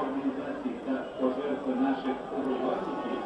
організацій та пожертви наших урожайників,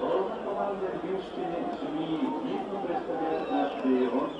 головна команда Львівщини зуміє гідно представляти наш регіон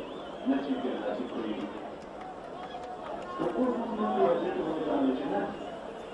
на чемпіонаті України. Стосовно газети Володимирчина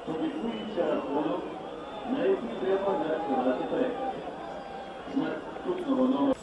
публікується рахунок, на який треба надсилати. З наступного номера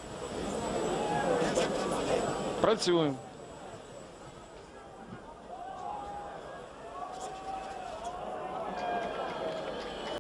Працюємо.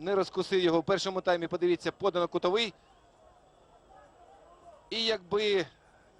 Не розкусив його в першому таймі. Подивіться, подано кутовий. І якби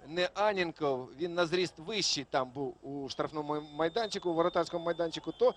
не Анінков, він на зріст вищий там був у штрафному майданчику, у воротарському майданчику, то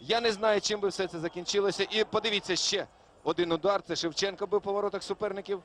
я не знаю, чим би все це закінчилося. І подивіться ще один удар. Це Шевченко був по воротах суперників.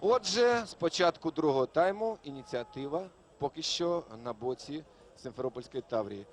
Отже, з початку другого тайму ініціатива поки що на боці Симферопольської Таврії.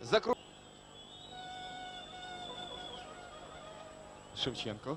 Закру... Шевченко.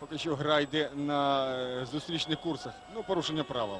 Поки що гра йде на е, зустрічних курсах. Ну, порушення правил.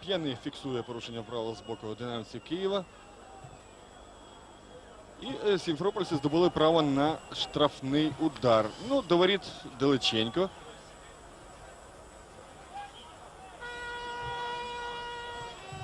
П'яний фіксує порушення правил з боку динамівців Києва. І е, сімфропольці здобули право на штрафний удар. Ну, до воріт далеченько.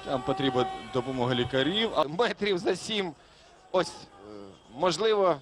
Там потрібна допомога лікарів. Метрів за сім. Ось, е, можливо,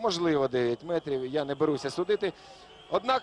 можливо, 9 метрів. Я не беруся судити. Однак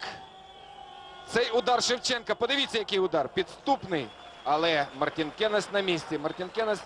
цей удар Шевченка, подивіться, який удар. Підступний. Але Мартін Кенес на місці. Мартін Кенес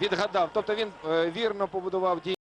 відгадав. Тобто він е, вірно побудував дії.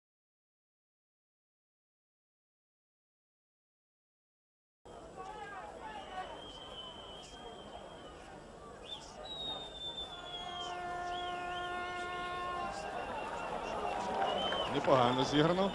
Зіграно.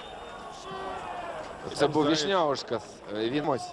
Це був Заяць. Вішняушкас. Е, Він ось.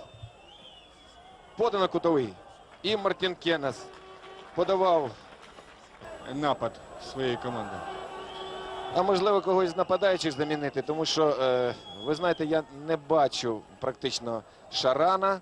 Подано кутовий. І Мартін Кенес подавав напад своєї команди. А можливо когось з нападаючих замінити, тому що, е, ви знаєте, я не бачу практично Шарана.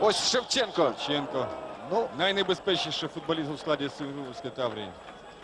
Ось Шевченко. Шевченко. Ну, Найнебезпечніший футболіст у складі Симферопольської Таврії.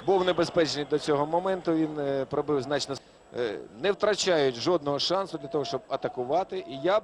Був небезпечний до цього моменту. Він е, пробив значно. Е, не втрачають жодного шансу для того, щоб атакувати. І я б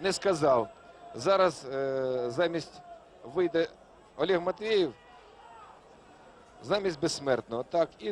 не сказав. Зараз е, замість вийде Олег Матвієв. Замість безсмертного. Так, і,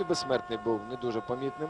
і безсмертний був не дуже помітним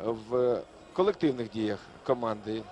в колективних діях команди.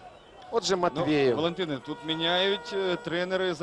Отже, Ну, Матвієв. Валентине, тут міняють тренери.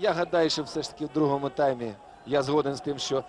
я гадаю, що все ж таки в другому таймі я згоден з тим, що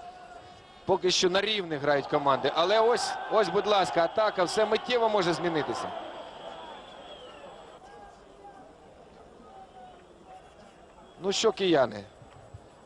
поки що на рівних грають команди. Але ось, ось, будь ласка, атака, все миттєво може змінитися. Ну що, кияни?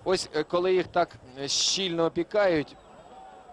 Ось е, коли їх так е, щільно опікають,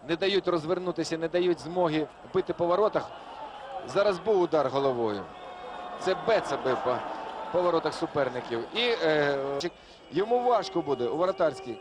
не дають розвернутися, не дають змоги бити по воротах. Зараз був удар головою. Це Беца бив по, по воротах суперників. І е, йому важко буде у воротарській.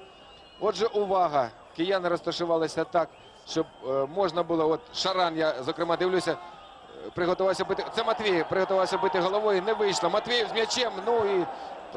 Отже, увага. Кияни розташувалися так, щоб е, можна було. От Шаран, я зокрема дивлюся, е, приготувався бити. Це Матвій приготувався бити головою. Не вийшло. Матвій з м'ячем. Ну і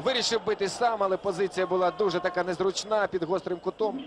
вирішив бити сам, але позиція була дуже така незручна під гострим кутом.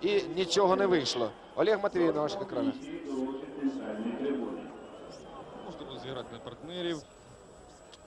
І нічого не вийшло. Олег Матвій на ваших екранах. Можна розіграти на партнерів,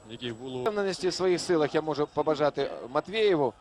яких було Впевненості в своїх силах я можу побажати Матвієву.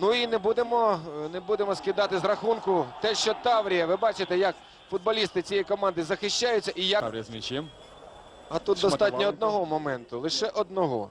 Ну і не будемо, не будемо скидати з рахунку те, що Таврія. Ви бачите, як футболісти цієї команди захищаються. І як... Таврія з м'ячем. А тут Шматували. достатньо одного моменту, лише одного.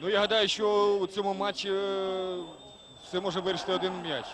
Ну я гадаю, що у цьому матчі е, все може вирішити один м'яч.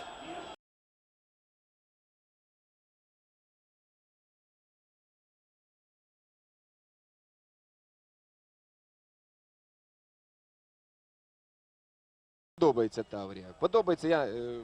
Подобається Таврія. Подобається, я е,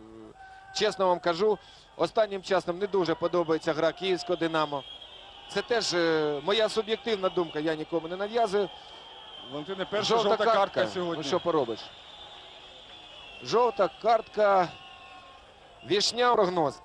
чесно вам кажу, останнім часом не дуже подобається гра Київського Динамо. Це теж е, моя суб'єктивна думка, я нікому не нав'язую. Валентине, перша жовта, картка, сьогодні. Ну що поробиш? Жовта картка. Вішня прогноз.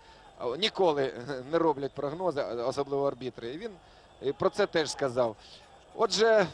Ніколи не роблять прогнози, особливо арбітри. І він про це теж сказав. Отже,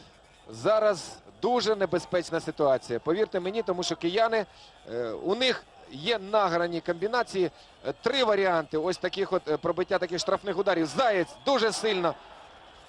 зараз дуже небезпечна ситуація. Повірте мені, тому що кияни е, у них є награні комбінації. Е, Три варіанти ось таких от е, пробиття таких штрафних ударів. Заєць дуже сильно.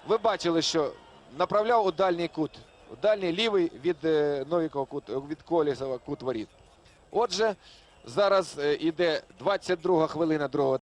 Ви бачили, що направляв у дальній кут. У дальній лівий від Новікова кут, від Колісова кут воріт. Отже, зараз іде 22 хвилина другого.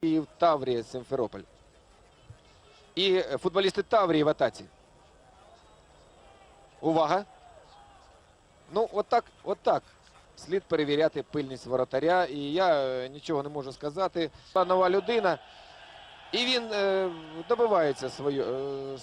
Київ Таврія Симферополь. І футболісти Таврії в атаці. Увага. Ну, отак, отак. Слід перевіряти пильність воротаря. І я е, нічого не можу сказати. Та Нова людина. І він е, добивається свою, е,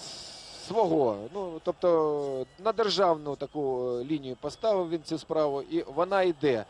свого. Ну, тобто на державну таку е, лінію поставив він цю справу, і вона йде.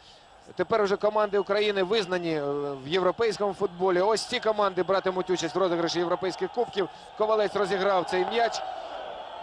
Тепер вже команди України визнані е, в європейському футболі. Ось ці команди братимуть участь в розіграші європейських кубків. Ковалець розіграв цей м'яч.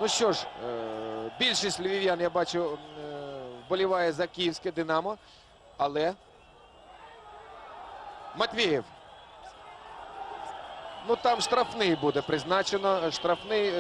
Ну що ж, е, більшість львів'ян, я бачу, е, вболіває за київське Динамо. Але Матвієв. Ну там штрафний буде призначено. Штрафний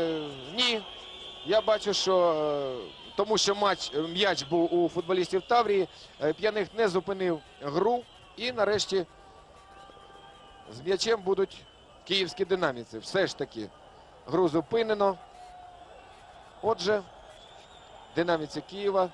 ні. Я бачу, що тому що матч е, м'яч був у футболістів Таврії. е, П'яних не зупинив гру. І нарешті з м'ячем будуть київські динаміці. Все ж таки гру зупинено. Отже, динаміці Києва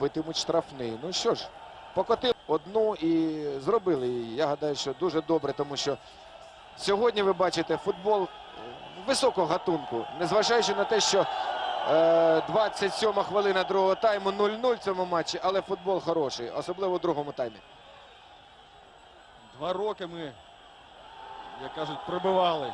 битимуть штрафний. Ну що ж, покотили одну і зробили її. Я гадаю, що дуже добре, тому що сьогодні ви бачите футбол високого гатунку, незважаючи на те, що 27 хвилина другого тайму 0-0 в цьому матчі, але футбол хороший, особливо у другому таймі. Два роки ми, як кажуть, пробивали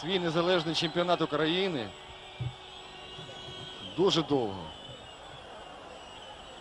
свій незалежний чемпіонат України. Дуже довго.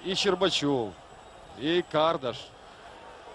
І Щербачов, і Кардаш,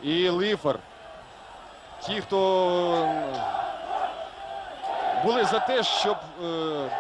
і Лифар. Ті, хто е, були за те, щоб е,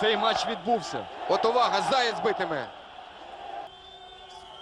цей матч відбувся. От увага, Заєць битиме.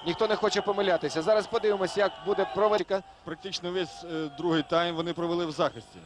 Ніхто не хоче помилятися. Зараз подивимось, як буде проведення. Практично весь е, другий тайм вони провели в захисті.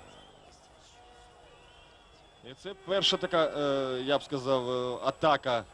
І це перша така, е, я б сказав, е, атака.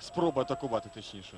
Спроба атакувати точніше.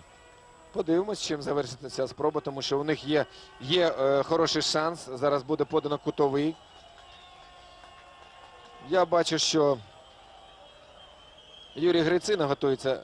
Подивимось, чим завершиться ця спроба, тому що у них є, є е, хороший шанс. Зараз буде подано кутовий. Я бачу, що Юрій Грицина готується е,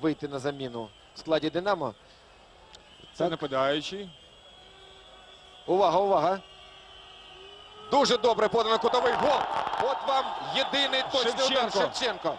вийти на заміну в складі Динамо. Це Так. нападаючий. Увага, увага. Дуже добре подано кутовий гол. От вам єдиний точний удар Шевченко. Шевченко.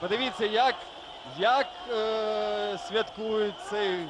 Подивіться, як, як е, святкують цей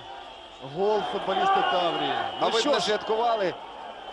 гол футболісти Таврії. А Ну ви не ж, святкували.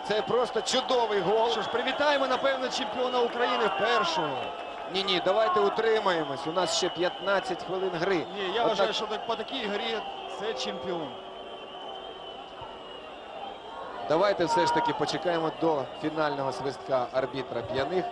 Це просто чудовий гол. що ж, привітаємо, напевно, чемпіона України першого. Ні, ні, давайте утримаємось. У нас ще 15 хвилин гри. Ні, я Однак- вважаю, що так, по такій грі це чемпіон. Давайте все ж таки почекаємо до фінального свистка арбітра п'яних.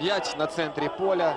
М'яч на центрі поля.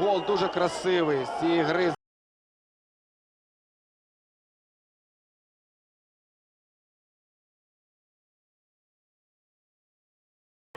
Гол дуже красивий з цієї гри.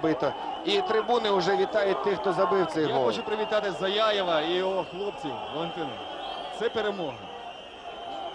Бито. І трибуни вже вітають тих, хто забив цей Я гол. хочу привітати Заяєва і його хлопців Валентина. Це перемога.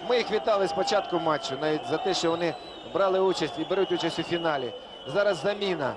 Ми їх вітали з початку матчу, навіть за те, що вони брали участь і беруть участь у фіналі. Зараз заміна.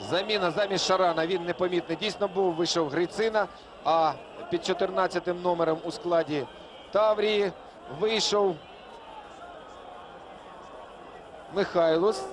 Заміна замість Шарана. Він непомітний. Дійсно був, вийшов Грицина, а під 14 номером у складі Таврії вийшов Михайлос.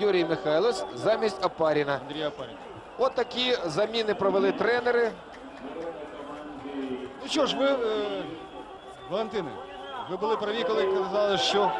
Юрій Михайлос замість Апаріна. Андрій Апарін. От такі заміни провели тренери. Ну що ж, ви, е, Валентине, ви були праві, коли казали, що,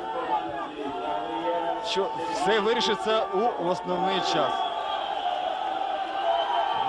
що все вирішиться у основний час.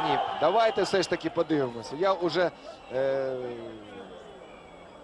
Ні, давайте все ж таки подивимося. Я вже, е,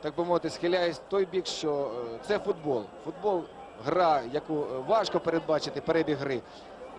так би мовити, схиляюсь в той бік, що е, це футбол. Футбол гра, яку е, важко передбачити перебіг гри.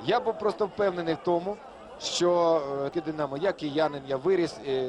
Я був просто впевнений в тому, що е, ти Динамо, я киянин, я виріс е,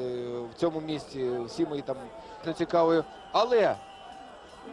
в цьому місці, всі мої там не цікавою. Але,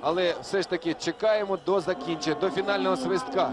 але все ж таки чекаємо до закінчення, до фінального свистка.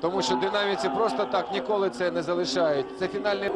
Тому що динаміці просто так ніколи це не залишають. Це фінальний.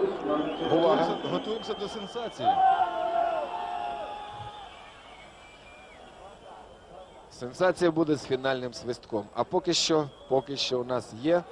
Увага. Готуємося, готуємося до сенсації. Сенсація буде з фінальним свистком. А поки що, поки що у нас є.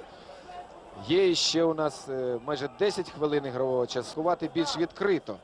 Є ще у нас е, майже 10 хвилин ігрового часу. Сховати більш відкрито.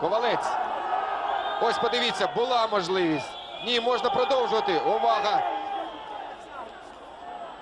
Ковалець. Ось подивіться, була можливість. Ні, можна продовжувати. Увага!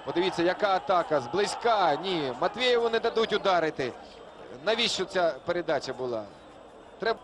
Подивіться, яка атака. Зблизька. Ні. Матвієву не дадуть ударити. Навіщо ця передача була? Треба.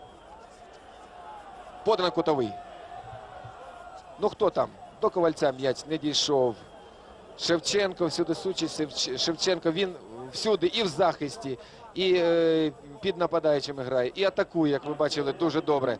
Подано кутовий. Ну хто там? До ковальця м'яч не дійшов. Шевченко всюди сучий Шевченко. Він всюди і в захисті, і е, під нападаючими грає, і атакує, як ви бачили, дуже добре.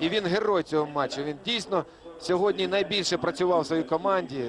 І він герой цього матчу. Він дійсно сьогодні найбільше працював в своїй команді.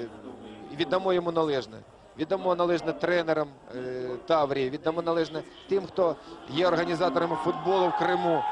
Віддамо йому належне. Віддамо належне тренерам е, Таврії, віддамо належне тим, хто є організаторами футболу в Криму.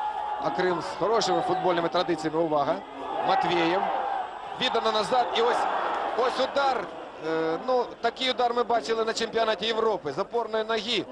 А Крим з хорошими футбольними традиціями. Увага. Матвєєв. Віддано назад. І ось ось удар. Е, ну, такий удар ми бачили на чемпіонаті Європи. З опорної ноги.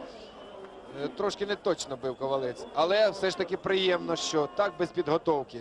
Е, Трошки не точно бив ковалець. Але все ж таки приємно, що так без підготовки.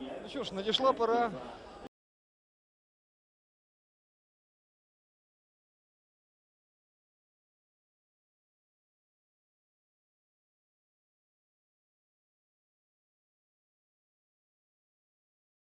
Ну що ж, надійшла пора.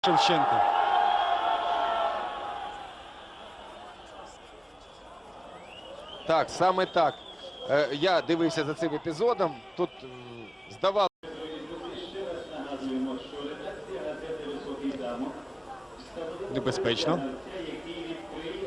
Шевченко. Так, саме так. Е, Я дивився за цим епізодом. Тут здавалося. Небезпечно.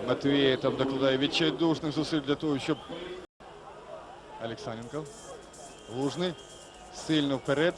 Матвій там докладає відчайдушних зусиль для того, щоб Олексаненко. Лужний. Сильно вперед.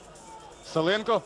Саленко.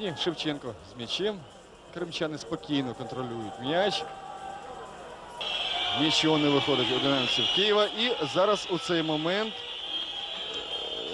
Ні, Шевченко з м'ячем. Кримчани спокійно контролюють м'яч. Нічого не виходить у динамівців Києва. І зараз у цей момент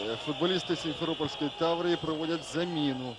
е, футболісти Сімферопольської Таврії проводять заміну.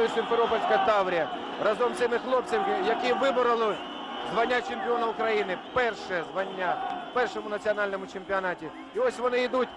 Командою Симферопольська Таврія, разом з цими хлопцями, які вибороли звання чемпіона України, перше звання в першому національному чемпіонаті. І ось вони йдуть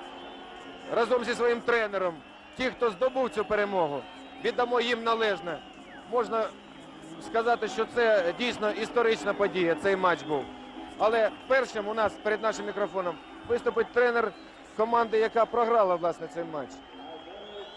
разом зі своїм тренером. Ті, хто здобув цю перемогу, віддамо їм належне. Можна сказати, що це дійсно історична подія. Цей матч був. Але першим у нас перед нашим мікрофоном виступить тренер команди, яка програла власне цей матч.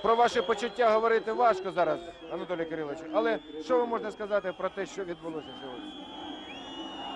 Про ваші почуття говорити важко зараз, Анатолій Кирилович. Але що ви можете сказати про те, що відбулося сьогодні?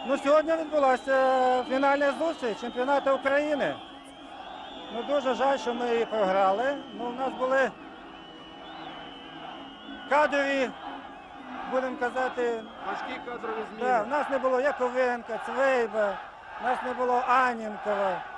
Ну, сьогодні відбулася фінальна зустріч чемпіонату України. Ну, дуже жаль, що ми її програли. Ну, у нас були кадрові, будемо казати, Важкі кадрові да, зміни. в нас не було Яковенка, Цвейба, в нас не було Анінкова.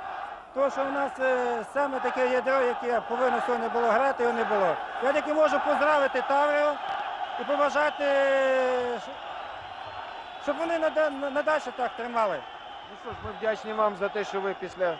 То, що в нас е, саме таке ядро, яке повинно сьогодні було грати, його не було. Я таки можу поздравити Таврію і побажати, щ- щоб вони нада- надалі так тримали. Ну що ж, ми вдячні вам за те, що ви після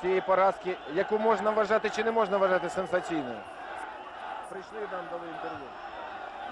цієї поразки, яку можна вважати чи не можна вважати сенсаційною. Прийшли і нам дали інтерв'ю.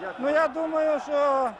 Як Ну вам? я думаю, що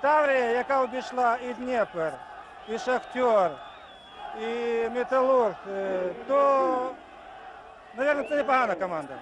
Таврія, яка обійшла і Дніпр, і Шахтер, і Металург, е, то, мабуть, це непогана команда.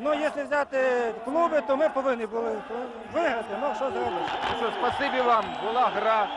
Ну, якщо взяти клуби, то ми повинні були виграти. Ну, що зробиш? Ну що, спасибі вам, була гра,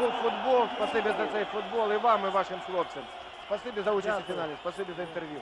був футбол, спасибі за цей футбол і вам, і вашим хлопцям. Спасибі за участь у фіналі, спасибі за інтерв'ю.